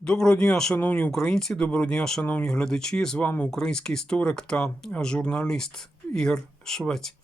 Доброго дня, шановні українці, доброго дня, шановні глядачі. З вами український історик та журналіст Ігор Швець.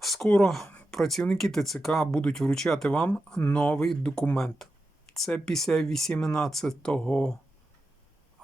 Скоро працівники ТЦК будуть вручати вам новий документ. Це після 18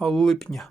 липня.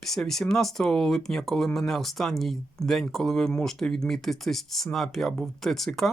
Після 18 липня, коли мене останній день, коли ви можете відмітитись в ЦНАПі або в ТЦК,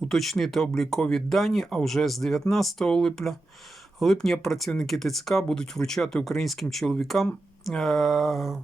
уточнити облікові дані, а вже з 19 липня липня працівники ТЦК будуть вручати українським чоловікам е-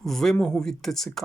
вимогу від ТЦК.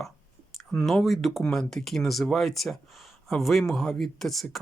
Новий документ, який називається Вимога від ТЦК,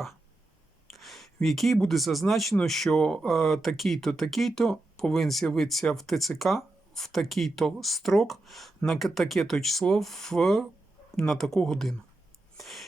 в якій буде зазначено, що е- такий-то, такий-то повинен з'явитися в ТЦК в такий-то строк на таке-то число в, на таку годину.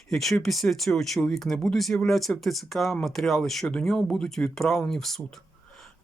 Якщо після цього чоловік не буде з'являтися в ТЦК, матеріали щодо нього будуть відправлені в суд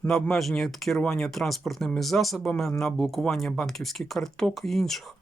на обмеження керування транспортними засобами, на блокування банківських карток і інших.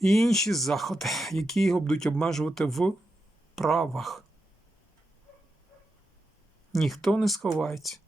І інші заходи, які його будуть обмежувати в правах. Ніхто не сховається.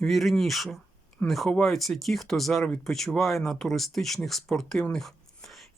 Вірніше, не ховаються ті, хто зараз відпочиває на туристичних, спортивних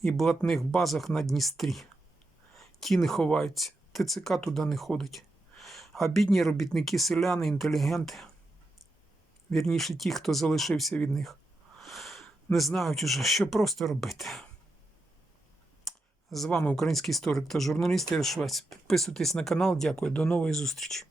і блатних базах на Дністрі. Ті не ховаються, ТЦК туди не ходить. А бідні робітники, селяни, інтелігенти вірніше ті, хто залишився від них, не знають уже, що просто робити. З вами український історик та журналіст Ігор Швець. Підписуйтесь на канал. Дякую. До нової зустрічі.